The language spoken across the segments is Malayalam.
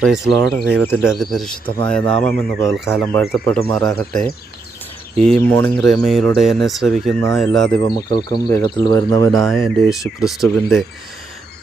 പ്രൈസ് ലോഡ് ദൈവത്തിന്റെ അതിപരിശുദ്ധമായ നാമം എന്ന് പകൽക്കാലം വാഴ്ത്തപ്പെടുമാറാകട്ടെ. ഈ മോർണിംഗ് റേമയിലൂടെ എന്നെ ശ്രവിക്കുന്ന എല്ലാ ദൈവമക്കൾക്കും വേഗത്തിൽ വരുന്നവനായ എന്റെ യേശു ക്രിസ്തുവിന്റെ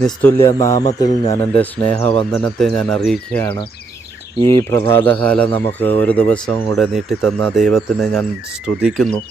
നിസ്തുല്യ നാമത്തിൽ ഞാൻ എന്റെ സ്നേഹവന്ദനത്തെ ഞാൻ അറിയിക്കുകയാണ്. ഈ പ്രഭാതകാലം നമുക്ക് ഒരു ദിവസവും കൂടെ നീട്ടിത്തന്ന ദൈവത്തിനെ ഞാൻ സ്തുതിക്കുന്നു.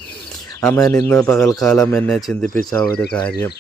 അമ്മൻ ഇന്ന് പകൽക്കാലം എന്നെ ചിന്തിപ്പിച്ച ഒരു കാര്യം.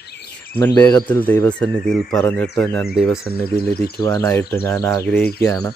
അമ്മൻ വേഗത്തിൽ ദൈവസന്നിധിയിൽ പറഞ്ഞിട്ട് ഞാൻ ദൈവസന്നിധിയിൽ ഇരിക്കുവാനായിട്ട് ഞാൻ ആഗ്രഹിക്കുകയാണ്.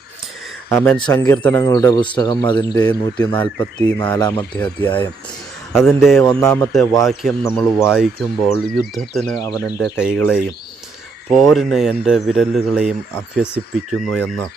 അമൻ സങ്കീർത്തനങ്ങളുടെ പുസ്തകം അതിന്റെ നൂറ്റി നാൽപ്പത്തി നാലാമത്തെ അധ്യായം. അതിന്റെ ഒന്നാമത്തെ വാക്യം നമ്മൾ വായിക്കുമ്പോൾ യുദ്ധത്തിന് അവൻ എന്റെ കൈകളെയും പോരിന് എന്റെ വിരലുകളെയും അഭ്യസിപ്പിക്കുന്നു എന്ന്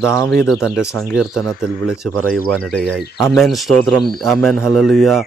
ദാവീദ് തന്റെ സങ്കീർത്തനത്തിൽ വിളിച്ചു പറയുവാനിടയായി. അമേൻ സ്തോത്രം. അമേൻ ഹലലുയ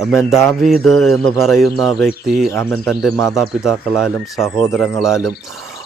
അമേൻ. ദാവീദ് എന്ന് പറയുന്ന വ്യക്തി അമ്മൻ തന്റെ മാതാപിതാക്കളാലും സഹോദരങ്ങളാലും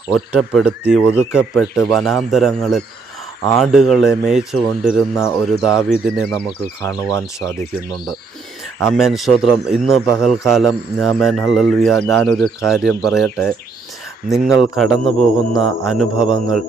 ഒറ്റപ്പെടുത്തി ഒതുക്കപ്പെട്ട് വനാന്തരങ്ങളിൽ ആടുകളെ മേയിച്ചു കൊണ്ടിരുന്ന ഒരു ദാവീദിനെ നമുക്ക് കാണുവാൻ സാധിക്കുന്നുണ്ട്. അമ്മൻ സ്വത്രം ഇന്ന് പകൽക്കാലം അമേൻ ഹലലുയ ഞാനൊരു കാര്യം പറയട്ടെ. നിങ്ങൾ കടന്നു പോകുന്ന അനുഭവങ്ങൾ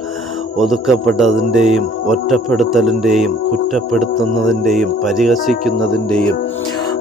ഒതുക്കപ്പെട്ടതിന്റെയും ഒറ്റപ്പെടുത്തലിന്റെയും കുറ്റപ്പെടുത്തുന്നതിന്റെയും പരിഹസിക്കുന്നതിന്റെയും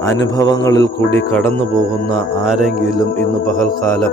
അനുഭവങ്ങളിൽ കൂടി കടന്നു പോകുന്ന ആരെങ്കിലും ഇന്ന് പകൽക്കാലം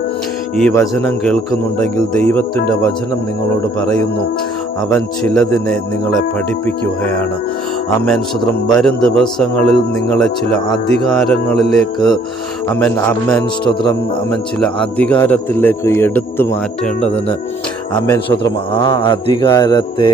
ഈ വചനം കേൾക്കുന്നുണ്ടെങ്കിൽ ദൈവത്തിന്റെ വചനം നിങ്ങളോട് പറയുന്നു. അവൻ ചിലതിനെ നിങ്ങളെ പഠിപ്പിക്കുകയാണ്. അമ്മൻ സുത്രം വരും ദിവസങ്ങളിൽ നിങ്ങളെ ചില അധികാരങ്ങളിലേക്ക് അമ്മൻ അമ്മൻ സ്തോത്രം അമ്മൻ ചില അധികാരത്തിലേക്ക് എടുത്തു മാറ്റേണ്ടതിന് അമ്മൻ സ്തോത്രം ആ അധികാരത്തെ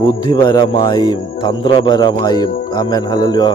ബുദ്ധിപരമായും തന്ത്രപരമായും അമ്മൻ ഹലലുവ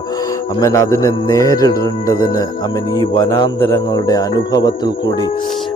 അമ്മൻ അതിനെ നേരിടേണ്ടതിന് അമ്മൻ ഈ വനാന്തരങ്ങളുടെ അനുഭവത്തിൽ കൂടി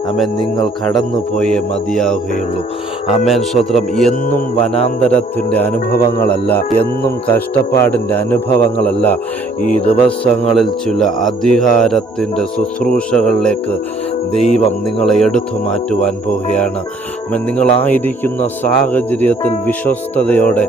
അമ്മൻ നിങ്ങൾ കടന്നുപോയേ മതിയാവുകയുള്ളൂ. അമ്മൻ സ്വത്രം എന്നും വനാന്തരത്തിന്റെ അനുഭവങ്ങളല്ല എന്നും കഷ്ടപ്പാടിന്റെ അനുഭവങ്ങളല്ല. ഈ ദിവസങ്ങളിൽ ചില അധികാരത്തിന്റെ ശുശ്രൂഷകളിലേക്ക് ദൈവം നിങ്ങളെ എടുത്തു മാറ്റുവാൻ പോവുകയാണ്. അമ്മൻ നിങ്ങളായിരിക്കുന്ന സാഹചര്യത്തിൽ വിശ്വസ്തയോടെ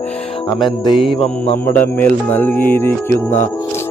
അമ്മൻ ദൈവം നമ്മുടെ മേൽ നൽകിയിരിക്കുന്ന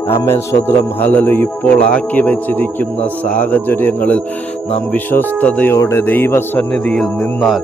അമ്മൻ സ്വദ്രം ഹലലു ഇപ്പോൾ ആക്കി വച്ചിരിക്കുന്ന സാഹചര്യങ്ങളിൽ നാം വിശ്വസ്തയോടെ ദൈവസന്നിധിയിൽ നിന്നാൽ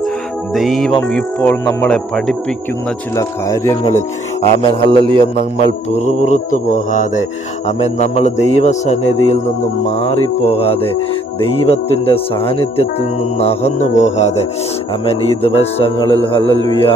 ദൈവം ഇപ്പോൾ നമ്മളെ പഠിപ്പിക്കുന്ന ചില കാര്യങ്ങളിൽ. ആമൻ. ഹല്ലലിയ. നമ്മൾ പിറുപിറുത്തു പോകാതെ ആമൻ നമ്മൾ ദൈവസന്നിധിയിൽ നിന്നും മാറിപ്പോകാതെ ദൈവത്തിന്റെ സാന്നിധ്യത്തിൽ നിന്ന് അകന്നു പോകാതെ അമൻ ഈ ദിവസങ്ങളിൽ ഹലലുയ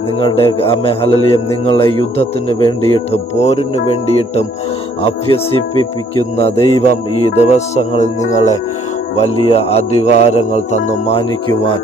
നിങ്ങളുടെ അമ്മ ഹലലിയം നിങ്ങളെ യുദ്ധത്തിന് വേണ്ടിയിട്ടും പോരിന് വേണ്ടിയിട്ടും അഭ്യസിപ്പിക്കുന്ന ദൈവം ഈ ദിവസങ്ങളിൽ നിങ്ങളെ വലിയ അധികാരങ്ങൾ തന്നു മാനിക്കുവാൻ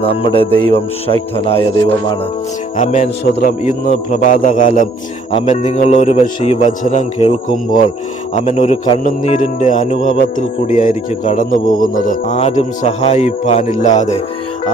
നമ്മുടെ ദൈവം ശക്തനായ ദൈവമാണ്. അമേൻ സ്വത്രം ഇന്ന് പ്രഭാതകാലം. അമൻ നിങ്ങൾ പക്ഷേ ഈ വചനം കേൾക്കുമ്പോൾ അമൻ ഒരു കണ്ണുനീരിന്റെ അനുഭവത്തിൽ കൂടിയായിരിക്കും കടന്നു പോകുന്നത് ആരും സഹായിപ്പാനില്ലാതെ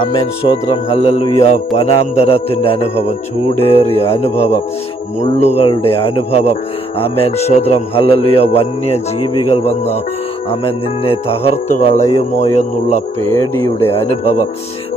അമേൻ സ്വോത്രം ഹല്ലലുയ. വനാന്തരത്തിന്റെ അനുഭവം ചൂടേറിയ അനുഭവം മുള്ളുകളുടെ അനുഭവം. അമേൻ സ്വോത്രം ഹല്ലലുയ. വന്യജീവികൾ വന്ന് അമൻ നിന്നെ തകർത്തു കളയുമോ എന്നുള്ള പേടിയുടെ അനുഭവം.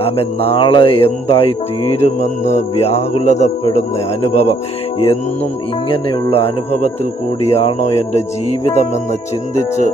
ആമൻ. നാളെ എന്തായി തീരുമെന്ന് വ്യാകുലതപ്പെടുന്ന അനുഭവം. എന്നും ഇങ്ങനെയുള്ള അനുഭവത്തിൽ കൂടിയാണോ എന്റെ ജീവിതമെന്ന് ചിന്തിച്ച്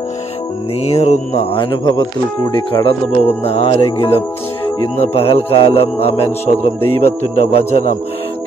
നീറുന്ന അനുഭവത്തിൽ കൂടി കടന്നു പോകുന്ന ആരെങ്കിലും ഇന്ന് പകൽക്കാലം അമേൻ സ്വതന്ത്രം ദൈവത്തിന്റെ വചനം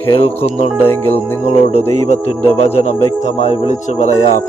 കേൾക്കുന്നുണ്ടെങ്കിൽ നിങ്ങളോട് ദൈവത്തിന്റെ വചനം വ്യക്തമായി വിളിച്ചു പറയാം.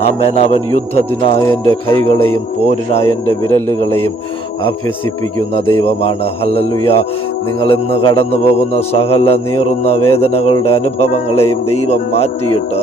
ആമേൻ. അവൻ യുദ്ധത്തിനായ എന്റെ കൈകളെയും പോരിനായ എന്റെ വിരലുകളെയും അഭ്യസിപ്പിക്കുന്ന ദൈവമാണ്. ഹല്ലലുയ. നിങ്ങൾ ഇന്ന് കടന്നു പോകുന്ന സകല നീറുന്ന വേദനകളുടെ അനുഭവങ്ങളെയും ദൈവം മാറ്റിയിട്ട്.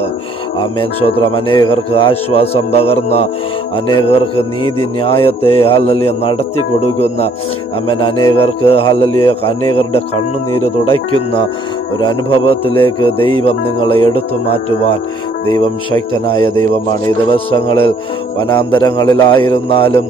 ആമേൻ. സ്വത്രം അനേകർക്ക് ആശ്വാസം പകർന്ന അനേകർക്ക് നീതി ന്യായത്തെ ഹല്ലലിയ നടത്തി കൊടുക്കുന്ന അമേൻ അനേകർക്ക് ഹല്ലലിയ അനേകരുടെ കണ്ണുനീര് തുടയ്ക്കുന്ന ഒരു അനുഭവത്തിലേക്ക് ദൈവം നിങ്ങളെ എടുത്തു മാറ്റുവാൻ. ദൈവം ശക്തനായ ദൈവമാണ്. ഈ ദിവസങ്ങളിൽ വനാന്തരങ്ങളിലായിരുന്നാലും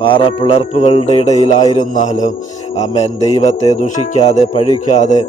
പാറപ്പിളർപ്പുകളുടെ ഇടയിലായിരുന്നാലും അമ്മൻ ദൈവത്തെ ദുഷിക്കാതെ പഴിക്കാതെ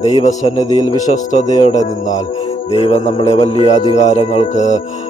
ദൈവസന്നിധിയിൽ വിശ്വസ്തയോടെ നിന്നാൽ ദൈവം നമ്മളെ വലിയ അധികാരങ്ങൾക്ക്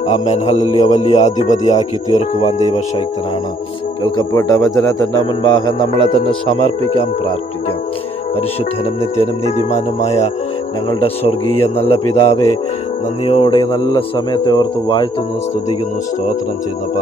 അമ്മൻ ഹല്ലിയ വലിയ അധിപതിയാക്കി തീർക്കുവാൻ ദൈവശക്തനാണ് കേൾക്കപ്പെട്ട വചനത്തിന്റെ മുൻപാകെ നമ്മളെ തന്നെ സമർപ്പിക്കാം പ്രാർത്ഥിക്കാം. പരിശുദ്ധനും നിത്യനും നീതിമാനുമായ ഞങ്ങളുടെ സ്വർഗീയ നല്ല പിതാവേ നന്ദിയോടെ നല്ല സമയത്തെ ഓർത്ത് വാഴ്ത്തുന്നു സ്തുതിക്കുന്നു സ്തോത്രം ചെയ്യുന്നപ്പ.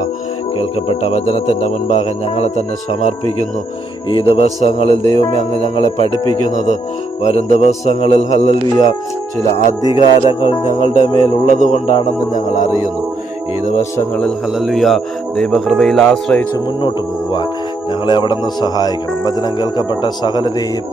കേൾക്കപ്പെട്ട വചനത്തിന്റെ മുൻപാകെ ഞങ്ങളെ തന്നെ സമർപ്പിക്കുന്നു. ഈ ദിവസങ്ങളിൽ ദൈവമേ അങ്ങ് ഞങ്ങളെ പഠിപ്പിക്കുന്നത്. വരും ദിവസങ്ങളിൽ ഹല്ലൽവിയ ചില അധികാരങ്ങൾ ഞങ്ങളുടെ മേലുള്ളത് കൊണ്ടാണെന്ന് ഞങ്ങൾ അറിയുന്നു. ഈ ദിവസങ്ങളിൽ ഹലലുയ ദൈവകൃപയിൽ ആശ്രയിച്ച് മുന്നോട്ട് പോകുവാൻ ഞങ്ങളെ അവിടെ നിന്ന് സഹായിക്കണം. വചനം കേൾക്കപ്പെട്ട സകലരെയും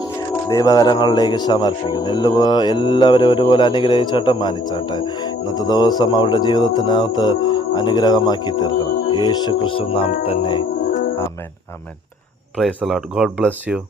ദൈവകരങ്ങളിലേക്ക് സമർപ്പിക്കുന്നു. എല്ലാ എല്ലാവരും ഒരുപോലെ അനുഗ്രഹിച്ചാട്ടെ മാനിച്ചാട്ടെ. ഇന്നത്തെ ദിവസം അവരുടെ ജീവിതത്തിനകത്ത് അനുഗ്രഹമാക്കി തീർക്കണം. യേശു ക്രിസ്തു നാം തന്നെ. ആമേൻ. ആമേൻ. Praise Lord God bless you